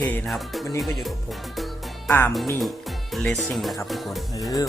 โอเคนะครับ วันนี้ก็อยู่กับผมอาร์มี่เลสซิ่งนะครับทุกคนเออ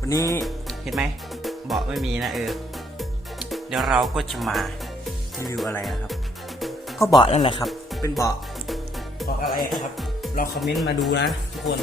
วันนี้เห็นไหมเบาะไม่มีนะเออ เดี๋ยวเราก็จะมารีวิวอะไรนะครับ ก็เบาะนั่นแหละครับ เป็นเบาะเบาะอะไรนะครับลองคอมเมนต์มาดูนะทุกคน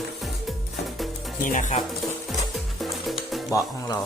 นี่นะครับ เบาะของเรา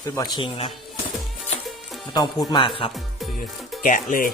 เป็นเบาะชิงนะไม่ต้องพูดมากครับคือแกะเลย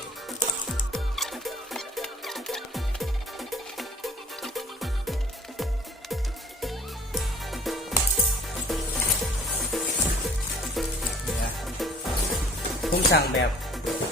ผมสั่งแบบ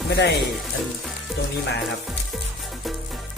ไม่ได้อันตรงนี้มาครับ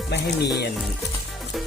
ไม่ให้มีอัน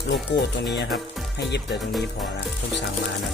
โลโก้ตรงนี้นะครับ ให้เย็บแต่ตรงนี้พอนะผมสั่งมานะ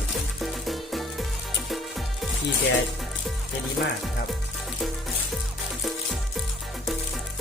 พี่แกแกดีมากครับ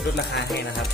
ลดราคาให้นะครับ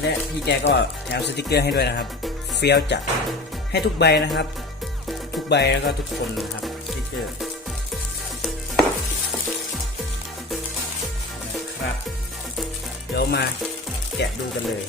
และพี่แกก็แถมสติกเกอร์ให้ด้วยนะครับ เฟี้ยวจัดให้ทุกใบนะครับ ทุกใบแล้วก็ทุกคนนะครับสติกเกอร์ ดี๋ยวมาแกะดูกันเลย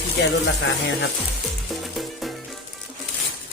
พี่แกลดราคาให้นะครับ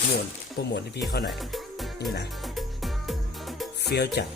หมวนโปรโมทให้พี่เขาหน่อยนี่นะเฟี้ยวจัด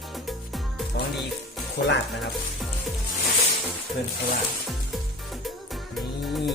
ของดีโคราชนะครับเพื่อนโคราชนี่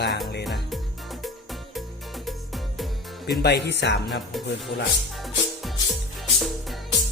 บางเลยนะ เป็นใบที่สามนะครับเพื่อนโคราช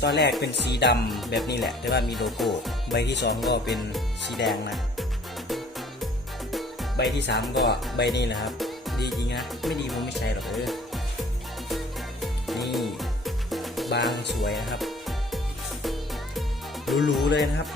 ตอนแรกเป็นสีดำแบบนี้แหละ แต่ว่ามีโลโก้ ใบที่สองก็เป็นสีแดงนะ ใบที่สามก็ใบนี้แหละครับ ดีจริงนะ ไม่ดีผมไม่ใช่หรอกเออ นี่ บางสวยนะครับหรูๆเลยนะครับ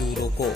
ดูโลโก้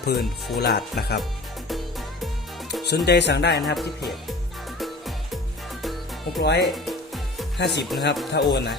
เพื่อนโคราชนะครับสนใจสั่งได้นะครับที่เพจ 650นะครับ ถ้าโอนนะ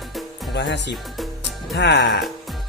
650ถ้า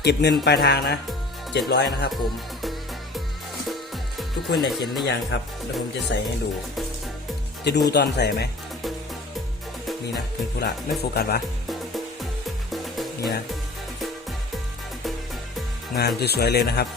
เก็บเงินปลายทางนะ700นะครับ ผม ทุกคนอยากเห็นหรือยังครับแล้วผมจะใส่ให้ดู จะดูตอนใส่ไหมนี่นะเป็นคุระไม่โฟกัสวะนี่นะงานสวยๆเลยนะครับ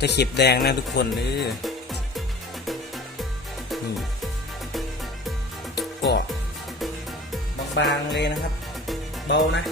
จะขีบแดงนะทุกคนเออ บางเลยนะครับ เบานะ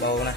เบานะ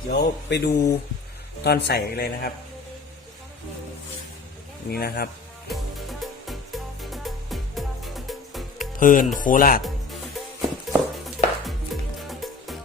เดี๋ยวไปดูตอนใส่เลยนะครับ นี่นะครับ เพลินโคราช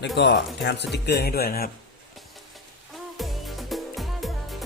แล้วก็แถมสติกเกอร์ให้ด้วยนะครับ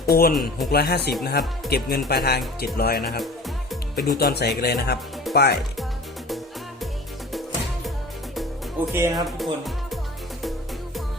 โอน 650 นะครับ เก็บเงินปลายทาง 700 นะครับ ไปดูตอนใส่กันเลยนะครับ ไป อเคนะครับทุกคน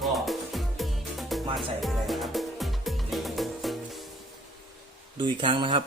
ก็มาใส่ไปเลยนะครับ ดูอีกครั้งนะครับ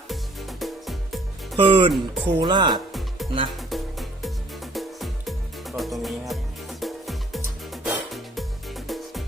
เพิ่นโคราชนะก็ตรงนี้ครับ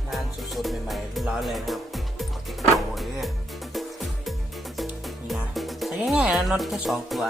งานสดๆใหม่ๆร้อนเลยนะครับโอ้ยนี่นะใช้ง่ายๆนะน็อตแค่สองตัว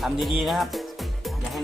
ทำดีๆนะครับ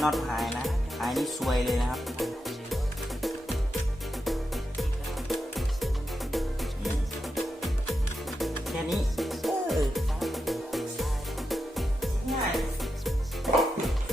น็อตหายนะหายนี่ซวยเลยนะครับแค่นี้เออง่าย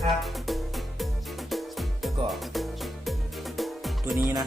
ครับ แล้วก็ ตัวนี้นะ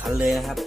ขันเลยนะครับ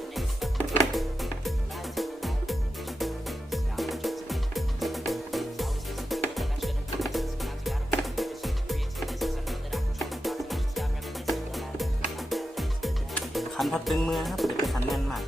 ขันพัดตึงมือครับเดี๋ยวไปขันแน่นมาก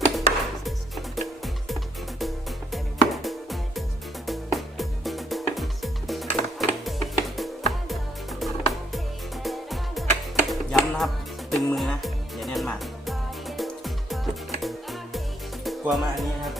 ย้ำนะครับตึงมือนะอย่าแน่นมากกลัวมาอันนี้ครับ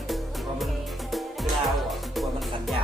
กลัวมันเวลาเอาออกกลัวมันขันยา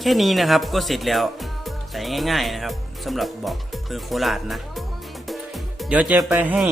แค่นี้นะครับก็เสร็จแล้วใส่ง่าย ๆนะครับสำหรับเบอกเพื่อโคราชนะ ดี๋ยวจะไปให้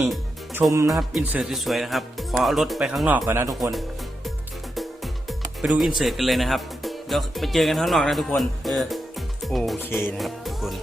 ชมนะครับอินเสิร์ตสวยๆนะครับ ขอเอารถไปข้างนอกก่อนนะทุกคน ไปดูอินเสิร์ตกันเลยนะครับเดี๋ยวไปเจอกันข้างนอกนะทุกคน เออโอเคนะครับทุกคน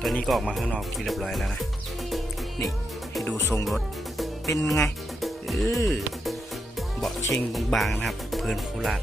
ตอนนี้ก็ออกมาข้างนอกที่เรียบร้อยแล้วนะ นี่ให้ดูทรงรถ เป็นไง เออเบาะเชงบางๆนะครับ เพลินโคราช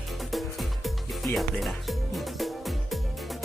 เรียบๆเลยนะ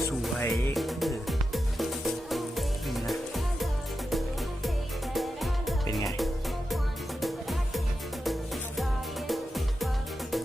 สวย เป็นไง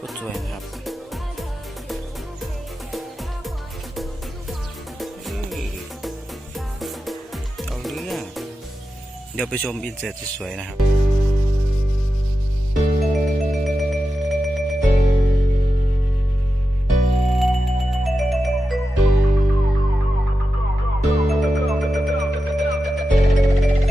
ก็สวยนะครับเฮ้ยเอาเรื่องเดี๋ยวไปชมอินเสิร์ตสวยๆนะครับ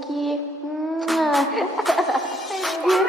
aqui.